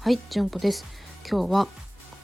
はい純子です。今日は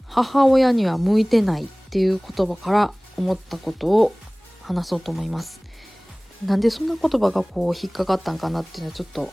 母親には向いてないっていう言葉から思ったことを話そうと思います。なんでそんな言葉がこう引っかかったんかなっていうのはちょっと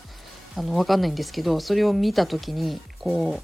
あの分かんないんですけどそれを見た時にこ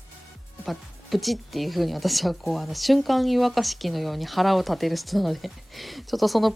うやっぱプチっていう風に私はこうあの瞬間湯沸かし器のように腹を立てる人なのでちょっとその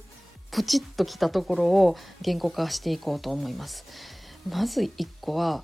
プチッときたところを言語化していこうと思います。まず1個は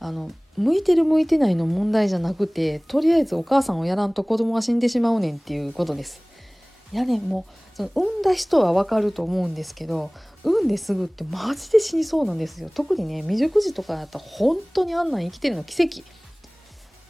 あの向いてる向いてないの問題じゃなくてとりあえずお母さんをやらんと子供が死んでしまうねんっていうことです。いやねもうその産んだ人はわかると思うんですけど産んですぐってマジで死にそうなんですよ特にね未熟児とかだったら本当にあんなん生きてるの奇跡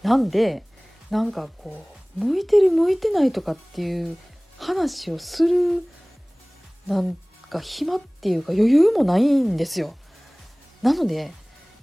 なんでなんかこう向いてる向いてないとかっていう話をするなんか暇っていうか余裕もないんですよ。なので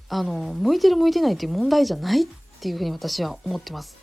あの向いてる向いてないっていう問題じゃないっていうふうに私は思ってます。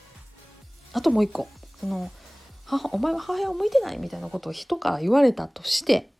あともう一個。その母お前は母親を向いてないみたいなことを人から言われたとして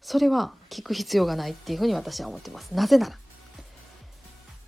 それは聞く必要がないっていうふうに私は思ってます。なぜなら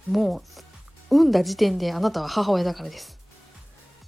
もう産んだ時点であなたは母親だからです。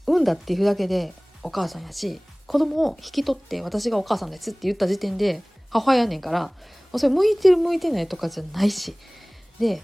産んだっていうだけでお母さんやし子供を引き取って私がお母さんですって言った時点で母親やねんからそれ向いてる向いてないとかじゃないしで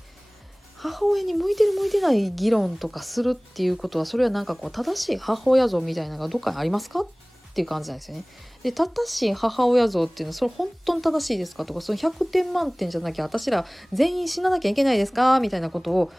母親に向いてる向いてない議論とかするっていうことはそれはなんかこう正しい母親像みたいなのがどっかにありますかっていう感じなんですよね。で正しい母親像っていうのはそれ本当に正しいですかとかその100点満点じゃなきゃ私ら全員死ななきゃいけないですかみたいなことを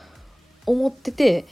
思ってて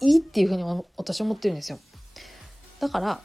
いいっていうふうに私思ってるんですよ。だから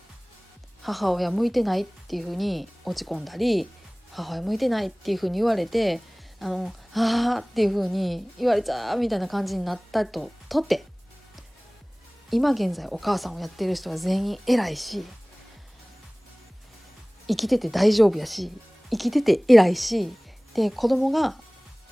母親向いてないっていうふうに落ち込んだり母親向いてないっていうふうに言われてあのあーっていう風に言われちゃうみたいな感じになったととて今現在お母さんをやってる人は全員偉いし生きてて大丈夫やし生きてて偉いしで子供が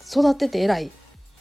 育ってて偉いっ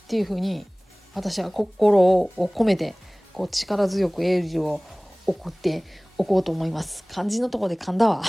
ていう風に私は心を込めてこう力強くエールを送っておこうと思います。漢字のとこで噛んだわ。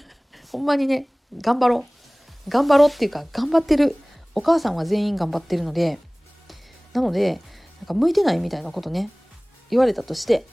ほんまにね頑張ろう。頑張ろうっていうか頑張ってるお母さんは全員頑張ってるのでなのでなんか向いてないみたいなことね言われたとして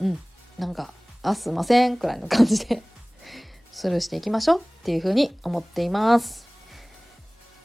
うんなんか「あすいません」くらいの感じで スルーしていきましょうっていうふうに思っています。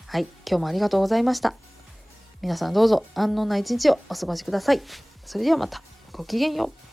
はい今日もありがとうございました。皆さんどうぞ安穏な一日をお過ごしください。それではまた。ごきげんよう。